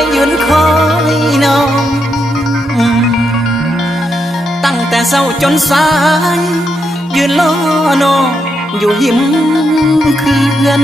อยยืนคอยน้อง ตั้งแต่เศร้าจนสาย ยืนล้อน้องอยู่หิมเขื่อน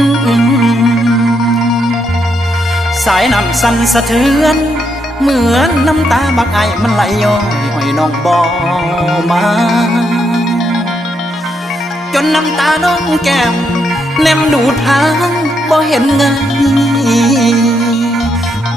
สายน้ำสั่นสะเทือน เหมือนน้ำตาบักไอมันไหลย้อยน้องบอมา จนน้ำตาน้องแก้มแนมดูทางบ่เห็นไง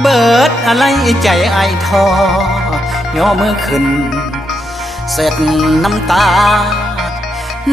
เบิดอะไรใจไอทอย่อมือขึ้น เสร็จน้ำตา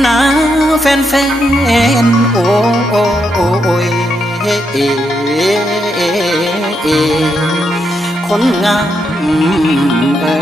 หน้าแฟนแฟนๆโอ้โอ้โอ้ยคนงามเออเออ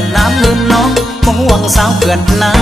งสาวเกินน้ำลืมน้องบ่ห่วงสาวเกินน้ำ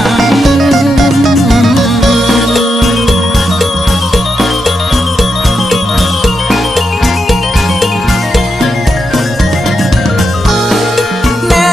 แม่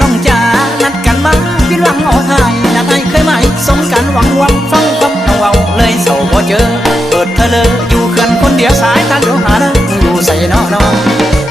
น้องจ๋านัดกันมาพี่หวังเอาหายนัดไอเคยไหมสมกันหวังหวังฟังคำอาเอาเลยเศร้าบ่เจอเปิดเธอเลยอยู่เขื่อนคนเดียวสายตาเดียวหาเด้ออยู่ใส่นอนอ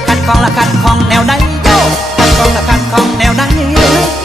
คัดของละคัดของแนวใดโย่คัด ของละคัดของแนวใด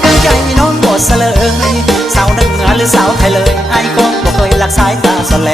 ตั้งใจน้องบ่เสลยสาวเหนือหรือสาวไทยเลยไอ้ก็บอกเคยหลักสายตาสแล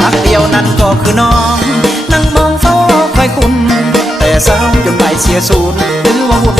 พักเดียวนั้นก็คือน้อง นั่งมองเฝ้าคอยคุณ แต่สาวจนใบเสียสูญถือว่าบุญ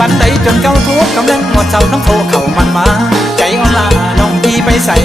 บันไดจนเก่าทุกกำลังหมดเจ้าน้องโทรเข้ามันมา ใจอ่อนลาน้องพี่ไปใส่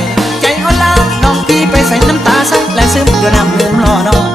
ใจอ่อนลาน้องพี่ไปใส่น้ำตาใส่และซึมอยู่น้ำเงิมรอน้อง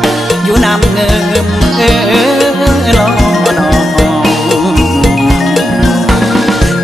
อยู่น้ำเงิมเออรอน้อง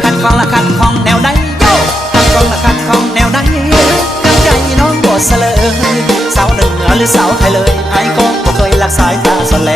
ขัดของละขัดของแนวใดโยขัดของละขัดของแนวใดกับใจน้องบ่เสลยสาวเหนือหรือสาวไทยเลยไอ้ก็บ่เคยลักสายตาสแล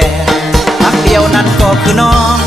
พักเดียวนั้นก็คือน้อง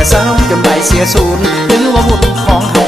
แต่สาวจนใบเสียศูนย์หรือว่าบุญของ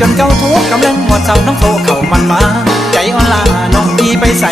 จนเก่าทุกกำลังหมดเศร้าน้องโทรเข้ามันมา ใจอ่อนลาน้องดีไปใส่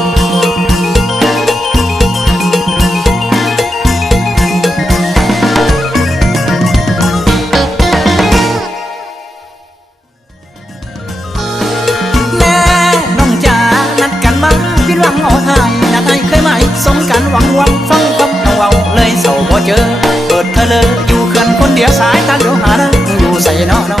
วังวังฟังคำเก่าเลยเศร้าบ่เจอ เปิดเธอเลยอยู่เขื่อนคนเดียวสายตาเดียวหาเด้ออยู่ใส่นอนอ